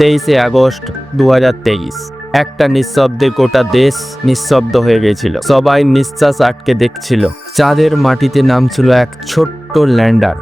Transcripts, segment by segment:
তেইশে আগস্ট দু হাজার তেইশ। একটা নিঃশব্দে গোটা দেশ নিঃশব্দ হয়ে গেছিল। সবাই নিঃশ্বাস আটকে দেখছিল। চাঁদের মাটিতে নামছিল এক ছোট্ট ল্যান্ডার।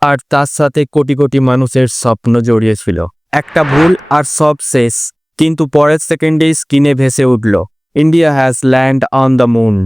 আর তার সাথে কোটি কোটি মানুষের স্বপ্ন জড়িয়েছিল। একটা ভুল আর সব শেষ। কিন্তু পরের সেকেন্ডেই স্কিনে ভেসে উঠল। India has land on the moon.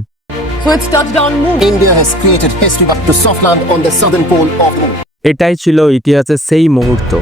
It's touchdown moon. India has created history to soft land on the southern pole of the moon. এটাই ছিল ইতিহাসের সেই মুহূর্ত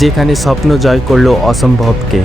যেখানে স্বপ্ন জয় করল অসম্ভবকে।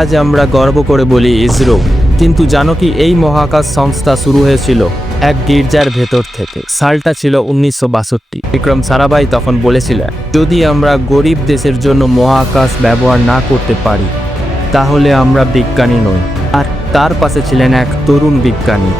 আজ আমরা গর্ব করে বলি ইসরো কিন্তু জানো কি এই মহাকাশ সংস্থা শুরু হয়েছিল এক গির্জার ভেতর থেকে। সালটা ছিল উনিশশো বাষট্টি। বিক্রম সারাভাই তখন বলেছিলেন যদি আমরা গরিব দেশের জন্য মহাকাশ ব্যবহার না করতে পারি তাহলে আমরা বিজ্ঞানী নই। আর তার পাশে ছিলেন এক তরুণ বিজ্ঞানী।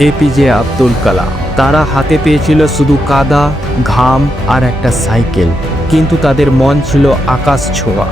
এপিজে আব্দুল কালাম তারা হাতে পেয়েছিল শুধু কাদা, ঘাম আর একটা সাইকেল। কিন্তু তাদের মন ছিল আকাশ ছোঁয়া।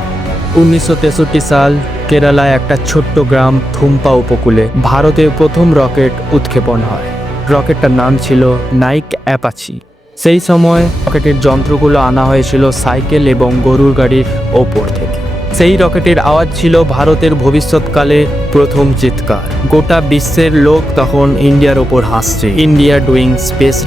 উনিশশো তেষট্টি সাল কেরালায় একটা ছোট্ট গ্রাম থুম্পা উপকূলে ভারতের প্রথম রকেট উৎক্ষেপণ হয়। রকেটটার নাম ছিল নাইক অ্যাপাচি। সেই সময় রকেটের যন্ত্রগুলো আনা হয়েছিল সাইকেল এবং গরুর গাড়ির ওপর থেকে। সেই রকেটের আওয়াজ ছিল ভারতের ভবিষ্যৎকালে প্রথম চিৎকার। গোটা বিশ্বের লোক তখন ইন্ডিয়ার ওপর হাসছে। India doing space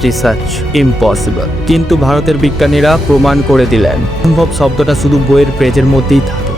research impossible. কিন্তু ভারতের বিজ্ঞানীরা প্রমাণ করে দিলেন, সম্ভব শব্দটা শুধু বইয়ের পেজের মধ্যেই থাকে।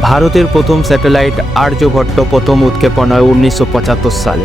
ভারতের প্রথম স্যাটেলাইট আর্যভট্ট প্রথম উৎক্ষেপণ হয় উনিশশো পঁচাত্তর সালে।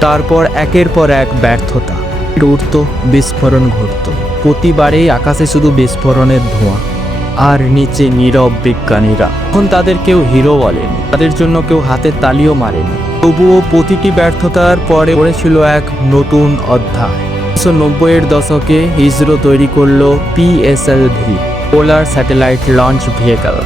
তারপর একের পর এক ব্যর্থতা। উঠত, বিস্ফোরণ ঘটত। প্রতিবারেই আকাশে শুধু বিস্ফোরণের ধোঁয়া। আর নিচে নীরব বিজ্ঞানীরা। এখন তাদের কেউ হিরো বলেনি, তাদের জন্য কেউ হাতে তালিও মারেনি। তবুও প্রতিটি ব্যর্থতার পরে পড়েছিল এক নতুন অধ্যায়। উনিশশো নব্বইয়ের দশকে ইসরো তৈরি করল PSLV polar satellite launch vehicle.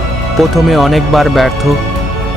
প্রথমে অনেকবার ব্যর্থ,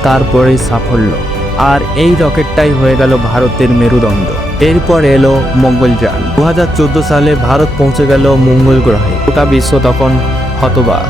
তারপরেই সাফল্য। আর এই রকেটটাই হয়ে গেল ভারতের মেরুদণ্ড। এরপর এলো মঙ্গলযান দু হাজার চোদ্দ সালে ভারত পৌঁছে গেল মঙ্গল গ্রহে। গোটা বিশ্ব তখন হতবাক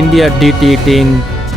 ইন্ডিয়ার ডিটি টিন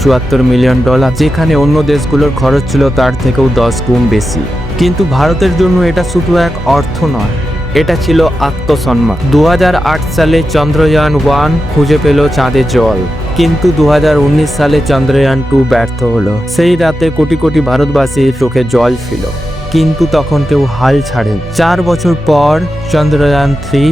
চুয়াত্তর মিলিয়ন ডলার, যেখানে অন্য দেশগুলোর খরচ ছিল তার থেকেও দশ গুণ বেশি। কিন্তু ভারতের জন্য এটা শুধু এক অর্থ নয়, এটা ছিল আত্মসম্মান। দু হাজার আট সালে চন্দ্রযান ওয়ান খুঁজে পেল চাঁদে জল, কিন্তু দু হাজার উনিশ সালে চন্দ্রযান টু ব্যর্থ হলো। সেই রাতে কোটি কোটি ভারতবাসীর চোখে জল ছিল, কিন্তু তখন কেউ হাল ছাড়ে চার বছর পর চন্দ্রযান থ্রি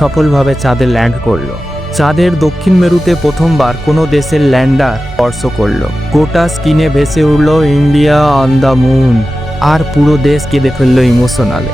সফলভাবে চাঁদে ল্যান্ড করল। চাঁদের দক্ষিণ মেরুতে প্রথমবার কোনো দেশের ল্যান্ডার স্পর্শ করল। গোটা স্কিনে ভেসে উঠল, ইন্ডিয়া অন দ্য মুন। আর পুরো দেশ কেঁদে ফেলল ইমোশনালে।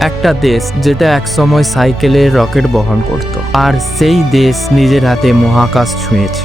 একটা দেশ যেটা একসময় সাইকেলের রকেট বহন করত, আর সেই দেশ নিজের হাতে মহাকাশ ছুঁয়েছে।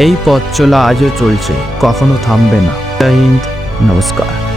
এই পথ চলা আজও চলছে, কখনো থামবে না। জয় হিন্দ, নমস্কার।